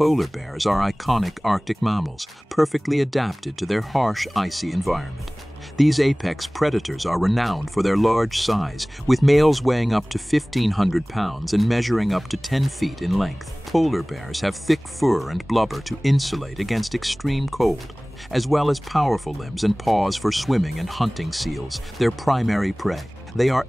Polar bears are iconic Arctic mammals, perfectly adapted to their harsh, icy environment. These apex predators are renowned for their large size, with males weighing up to 1,500 pounds and measuring up to 10 feet in length. Polar bears have thick fur and blubber to insulate against extreme cold, as well as powerful limbs and paws for swimming and hunting seals, their primary prey. They are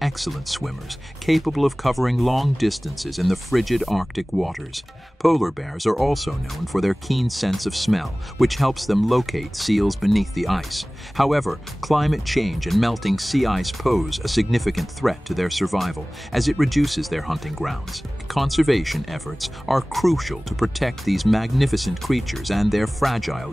excellent swimmers, capable of covering long distances in the frigid Arctic waters. Polar bears are also known for their keen sense of smell, which helps them locate seals beneath the ice. However, climate change and melting sea ice pose a significant threat to their survival, as it reduces their hunting grounds. Conservation efforts are crucial to protect these magnificent creatures and their fragile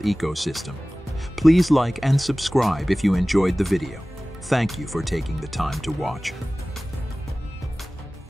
ecosystem. Please like and subscribe if you enjoyed the video. Thank you for taking the time to watch.